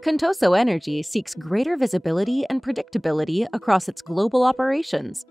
Contoso Energy seeks greater visibility and predictability across its global operations.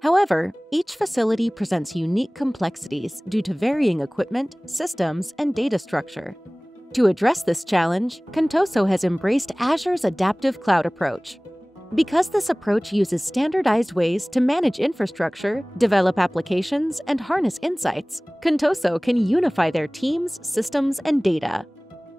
However, each facility presents unique complexities due to varying equipment, systems, and data structure. To address this challenge, Contoso has embraced Azure's adaptive cloud approach. Because this approach uses standardized ways to manage infrastructure, develop applications, and harness insights, Contoso can unify their teams, systems, and data.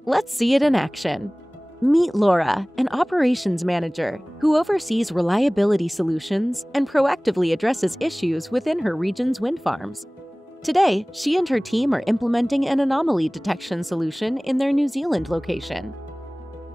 Let's see it in action. Meet Laura, an operations manager who oversees reliability solutions and proactively addresses issues within her region's wind farms. Today, she and her team are implementing an anomaly detection solution in their New Zealand location.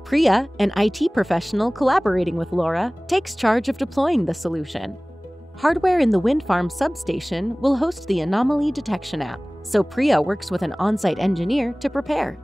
Priya, an IT professional collaborating with Laura, takes charge of deploying the solution. Hardware in the wind farm substation will host the anomaly detection app, so Priya works with an on site engineer to prepare.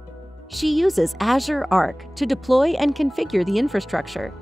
She uses Azure Arc to deploy and configure the infrastructure.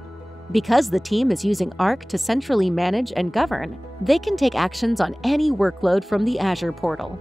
Because the team is using Arc to centrally manage and govern, they can take actions on any workload from the Azure portal.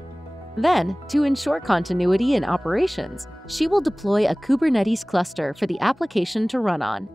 Then, to ensure continuity in operations, she will deploy a Kubernetes cluster for the application to run on.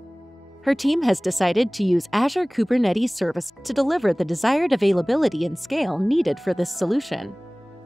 Her team has decided to use Azure Kubernetes Service to deliver the desired availability and scale needed for this solution.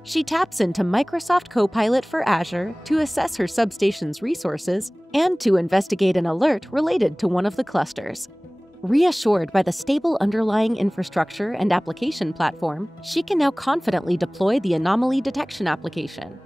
She taps into Microsoft Copilot for Azure to assess her substation's resources and to investigate an alert related to one of the clusters. Reassured by the stable underlying infrastructure and application platform, she can now confidently deploy the anomaly detection application.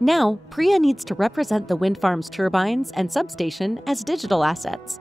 Now, Priya needs to represent the wind farm's turbines and substation as digital assets.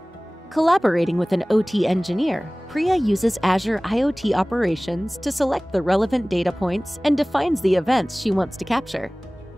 Collaborating with an OT engineer, Priya uses Azure IoT Operations to select the relevant data points and defines the events she wants to capture.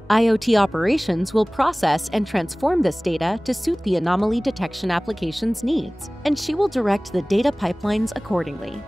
IoT Operations will process and transform this data to suit the anomaly detection application's needs, and she will direct the data pipelines accordingly.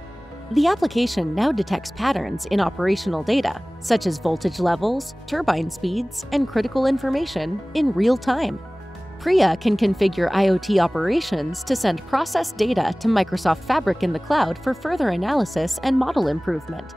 The application now detects patterns in operational data, such as voltage levels, turbine speeds, and critical information, in real time. Priya can configure IoT operations to send processed data to Microsoft Fabric in the cloud for further analysis and model improvement.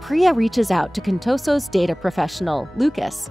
Priya reaches out to Contoso's data professional, Lucas.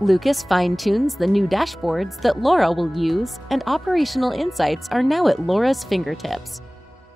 Lucas fine tunes the new dashboards that Laura will use, and operational insights are now at Laura's fingertips.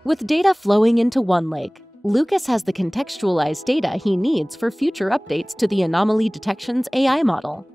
With data flowing into OneLake, Lucas has the contextualized data he needs for future updates to the anomaly detection's AI model.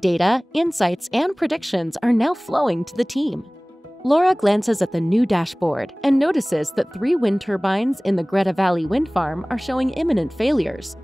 Data, insights, and predictions are now flowing to the team. Laura glances at the new dashboard and notices that three wind turbines in the Greta Valley wind farm are showing imminent failures.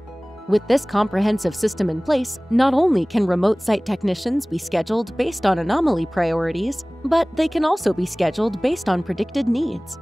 With this comprehensive system in place, not only can remote site technicians be scheduled based on anomaly priorities, but they can also be scheduled based on predicted needs.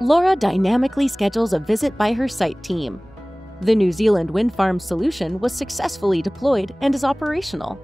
Laura dynamically schedules a visit by her site team. The New Zealand wind farm solution was successfully deployed and is operational.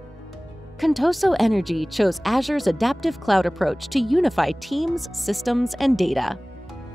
Contoso Energy chose Azure's adaptive cloud approach to unify teams, systems, and data.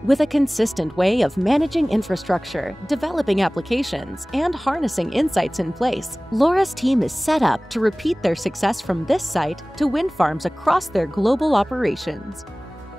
With a consistent way of managing infrastructure, developing applications, and harnessing insights in place, Laura's team is set up to repeat their success from this site to wind farms across their global operations.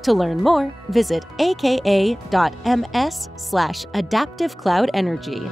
To learn more, visit aka.ms slash adaptive cloud energy.